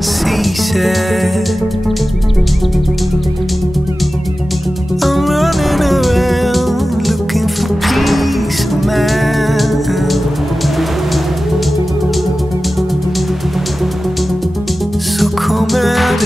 Seasick.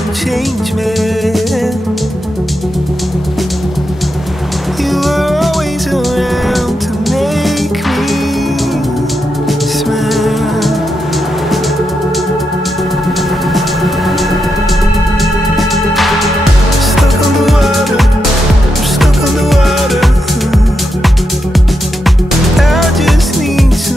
And change me.